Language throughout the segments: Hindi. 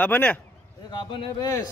गाभन है एक गाभन है भैंस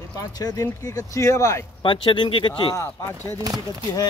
ये पाँच छह दिन की कच्ची है भाई। पाँच छह दिन की कच्ची? हाँ पाँच छह दिन की कच्ची है।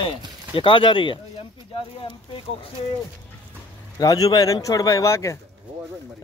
ये कहाँ जा रही है? एमपी जा रही है एमपी कोक्सी राजू भाई रणछोड़ भाई वहाँ के?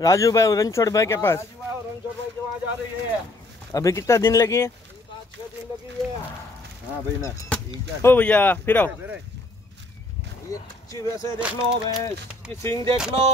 राजू भाई और रणछोड़ भाई के पास? भाई और रणछोड़ भाई के जा रही है। अभी कितना दिन लगी है? पाँच छह दिन लगी है। हाँ ओ भैया फिर आओ। ये कच्ची भैंस देख लो भैंस। की सींग देख लो।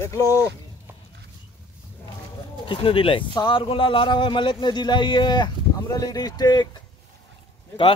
देख लो। किसने दिलाई? सार गुला लारा भाई मलिक ने दिलाई है अमरेली डिस्ट्रिक्ट का?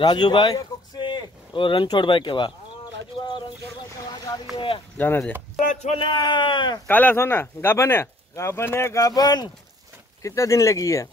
राजू भाई? और रणछोड़ भाई के बाद हाँ, राजू भाई और रणछोड़ भाई के वहाँ जा रही जाने दे। छोना काला सोना गाभन है? गाबन है गाबन कितना दिन लगी है?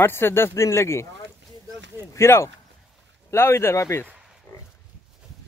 आठ से दस दिन लगी। फिर आओ। लाओ इधर वापिस।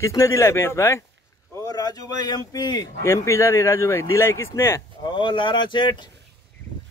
किसने दिलाई भैंस भाई? और राजू भाई एमपी एमपी जा रही राजू भाई। दिलाई किसने? और लारा सेठ।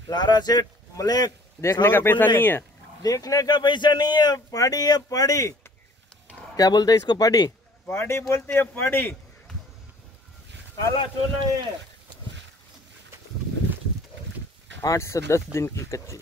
लारा सेठ मलिक। देखने का पैसा नहीं है। देखने का पैसा नहीं है। पाड़ी है पाड़ी। क्या बोलते हैं इसको पाड़ी? पाड़ी बोलती है पाड़ी। काला चोला है। आठ से दस दिन की कच्ची।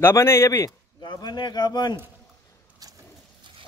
गाबन है ये भी? गाबन है गाबन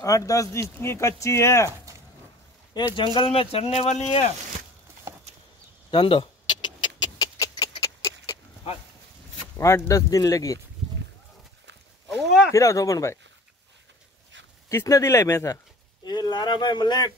आठ दस दिन की कच्ची है। ये जंगल में चढ़ने वाली है। जान दो आठ दस दिन लगी। फिर आओ शोभन भाई। किसने दिलाई भैंसा? ये लारा भाई मलिक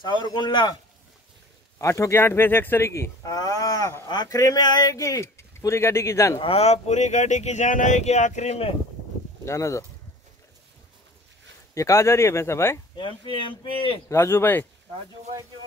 सावर कुंडला। आठों की आठ भैंस एक्सरी की। हाँ आखिरी में आएगी। पूरी गाड़ी की जान। हाँ पूरी गाड़ी की जान आएगी आखिरी में। जाना दो। ये कहाँ जा रही है भैंसा भाई? एमपी एमपी राजू भाई राजू भाई के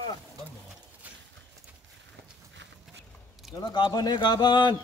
चलो गाबन है गाबन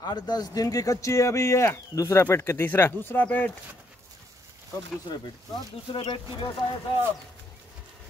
आठ दस दिन की कच्ची है अभी ये। दूसरा पेट के तीसरा। दूसरा पेट। सब दूसरे पेट सब दूसरे पेट की व्यवस्था है सब।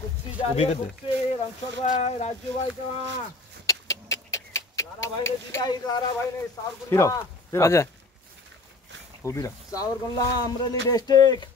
कुर्सी जा रही है रणछोड़ भाई राजू भाई के वहाँ। भाई ने दिया ही भाई ने आजा वो भी रहा सावरकुंडला अमरेली डिस्ट्रिक्ट।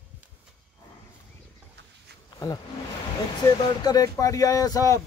एक से बढ़कर एक पारिया है सब।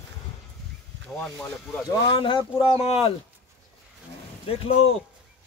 जवान माल है पूरा। जवान है पूरा माल। देख लो।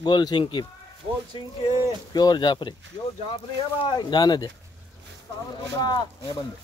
गोल सिंह की। गोल सिंह के। प्योर जाफरी। प्योर जाफरी है भाई। जाने दे। ये बंद।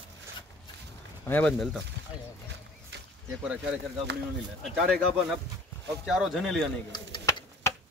बंद मिलता एक बार चारे चार गाबड़ी नहीं ले। चारे गाबन अब अब चारों जने लिया नहीं गए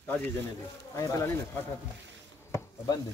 ताजी जने लिए आए पहला ले ना बंद। दे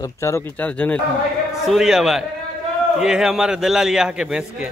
अब चारों की चार जने सूर्या भाई ये है हमारे दलाल यहाँ के भैंस के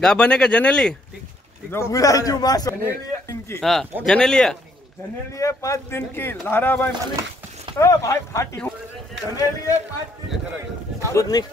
गा बने का जनेली जनेलिया जनेलिया पाँच दिन की लारा भाई मलिक दूध निक...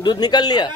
दूध निकल लिया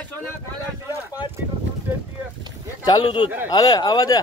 चालू दूध अरे आवाज़ है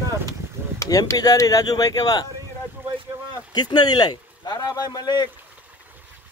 एमपी जा रही राजू भाई के वहाँ राजू भाई के वहाँ किसने दिलाई लारा भाई मलिक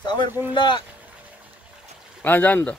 सावरकुंडला हाँ जान दो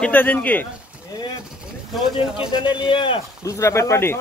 कितने दिन की दो दिन की जनेली है दूसरा पेट पड़ी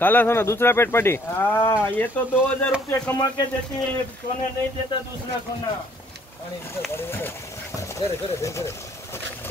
काला सोना दूसरा पेट पड़ी हाँ ये तो दो हज़ार रूपए कमा के देती है सोने नहीं देता दूसरा सोना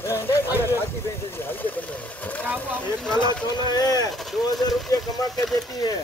काला है दो हज़ार रुपये कमा के देती है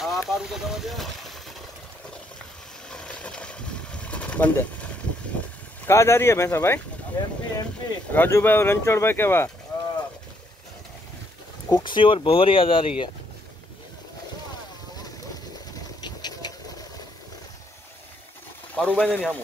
आप बंदे। कहा जा रही है भैंसा भाई? एमपी एमपी राजू भाई और रंचोड़ भाई के वहाँ। कुक्सी और भोवरिया जा रही है। पारू भाई नहीं, हम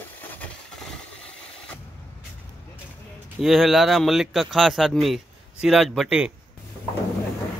ये है लारा मलिक का खास आदमी, सिराज भट्टे।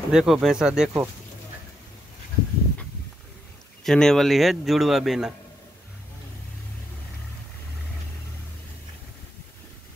देखो भैंसा, देखो। चने वाली है जुड़वा बेना।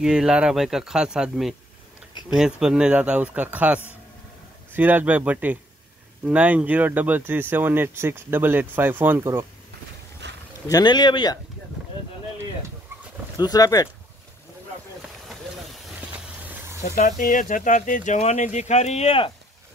ये लारा भाई का खास आदमी, भैंस भरने जाता है उसका खास। सिराज भाई भट्टे, nine zero double three seven eight six double eight five, phone करो। जने लिए भैया? दूसरा पेट। छताती है छताती जवानी दिखा रही है।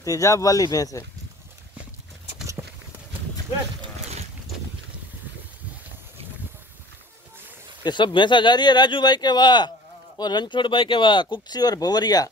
तेजाब वाली भैंस है। कि सब भैंसा जा रही है राजू भाई के वाह और रणछोड़ भाई के वाह कुक्सी और भवरिया।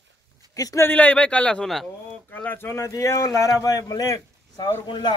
किसने दिलाई भाई काला सोना? ओ काला सोना दिया वो लारा भाई मलिक सावर कुंडला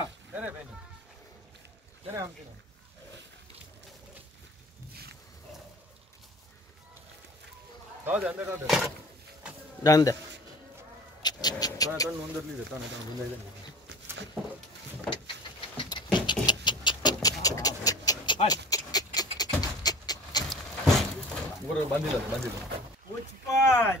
पूछपाछ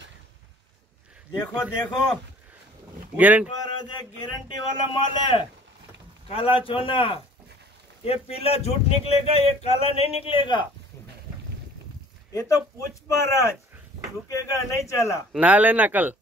देखो देखो। गारंटी वाला माल है। काला चोना। ये पीला झूठ निकलेगा ये काला नहीं निकलेगा। ये तो पूछपाछ रुकेगा नहीं चला। ना लेना कल